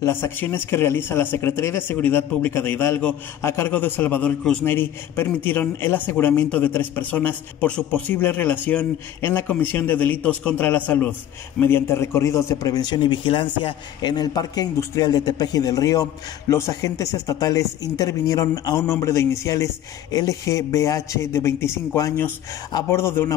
Las acciones que realiza la Secretaría de Seguridad Pública de Hidalgo a cargo de Salvador Cruz Neri permitieron el aseguramiento de tres personas por su posible relación en la comisión de delitos contra la salud. Mediante recorridos de prevención y vigilancia en el Parque Industrial de Tepeji del Río, los agentes estatales intervinieron a un hombre de iniciales LGBH de 25 años a bordo de una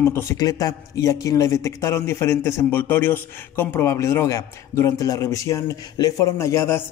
motocicleta y a quien le detectaron diferentes envoltorios con probable droga. Durante la revisión le fueron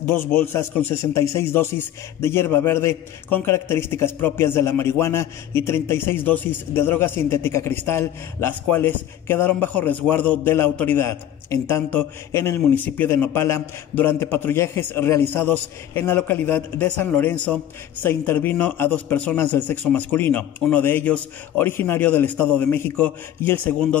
dos bolsas con 66 dosis de hierba verde con características propias de la marihuana y 36 dosis de droga sintética cristal, las cuales quedaron bajo resguardo de la autoridad. En tanto, en el municipio de Nopala, durante patrullajes realizados en la localidad de San Lorenzo, se intervino a dos personas del sexo masculino, uno de ellos originario del Estado de México y el segundo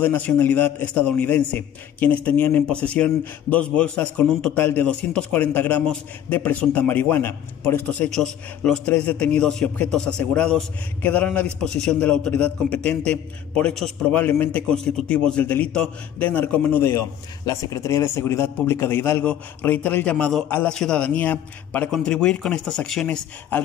de nacionalidad estadounidense, quienes tenían en posesión dos bolsas con un total de 240 gramos de presunta marihuana. Por estos hechos, los tres detenidos y objetos asegurados quedarán a disposición de la autoridad competente por hechos probablemente constitutivos del delito de narcomenudeo. La Secretaría de Seguridad Pública de Hidalgo reitera el llamado a la ciudadanía para contribuir con estas acciones al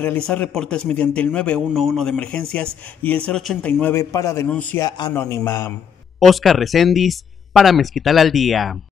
realizar reportes mediante el 911 de emergencias y el 089 para denuncia anónima. Oscar Recendis para Mezquital al Día.